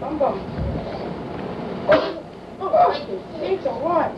Bum bum. Oh, oh, thanks a lot.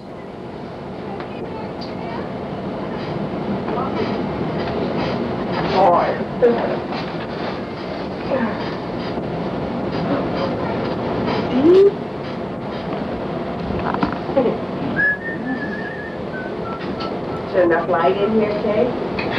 Is there enough light in here, Kay?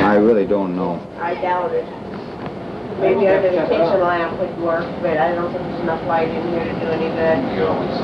I really don't know. I doubt it. Maybe our visitation lamp would work, but I don't think there's enough light in here to do any good. You always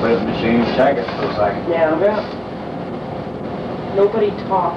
put the machine, check it for a second. Yeah. Nobody talk.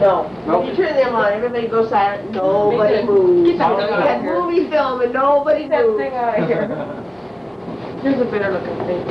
No. Nope. You turn them on, everybody goes silent, nobody Get moves. that thing out of That here. movie film and nobody Get that moves. thing out of here. Here's a better looking thing.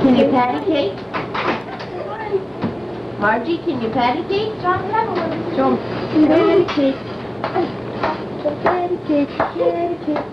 Can you patty cake? Margie, can you patty cake? Show 'em. Patty cake. Patty cake, patty cake.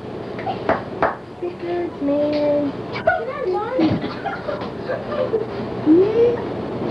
Stickers, man.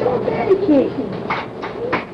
Don't patty.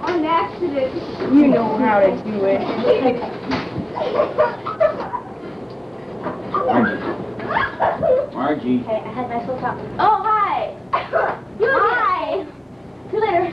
On accident. You know how to do it. Margie. Margie. Hey, I had my little talk. Oh, hi! hi! See you later.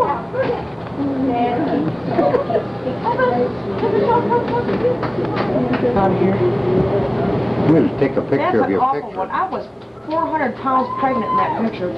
Out of here. I'm going to take a That's picture of an your awful picture. one. I was 400 pounds pregnant in that picture.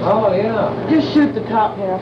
Oh, yeah. Just shoot the top half.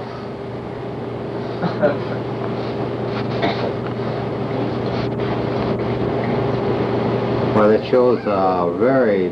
Well, it shows a very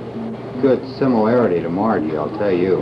good similarity to Margie, I'll tell you.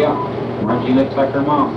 Yeah. Margie looks like her mom.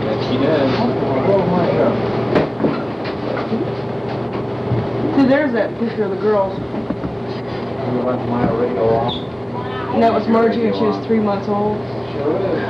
Yes, she does. See, there's that picture of the girls. We left my radio off. And that was Margie when she was three months old. Sure is.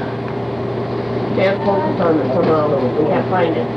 Dan focused on it somehow, we can't find it.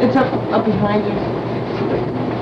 It's up up behind you.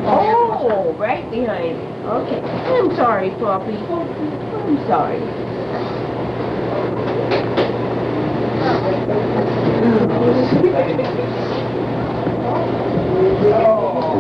Oh, right behind me. Okay. I'm sorry, Floppy. I'm sorry.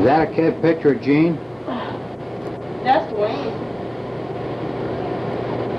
Is that a kid picture, of Gene? That's Dwayne.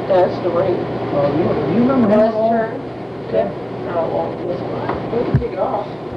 That's the way. Oh, you, you remember Let's turn. Okay. Oh, well, this one. We can take it off.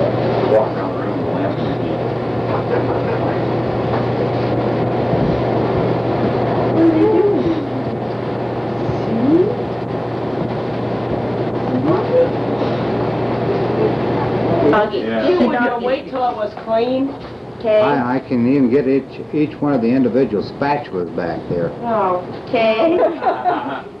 Augie, Yeah. you You would not wouldn't wait till it was clean. Okay. I, I can even get each, each one of the individual spatulas back there. Oh. Okay.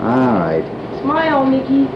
All right. Smile, Mickey.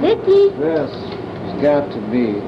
Vicky. This has got to be.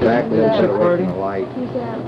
Back there, that get away from recording? the light. Who's that?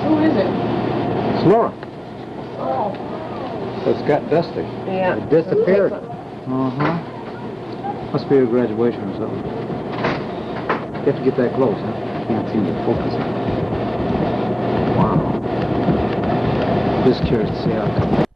Who is it? It's Laura. Oh. It's got dusty. Yeah. It disappeared. Uh-huh. Must be a graduation or something. You have to get that close, huh? Can't seem to focus. Wow. Just curious to see how it comes.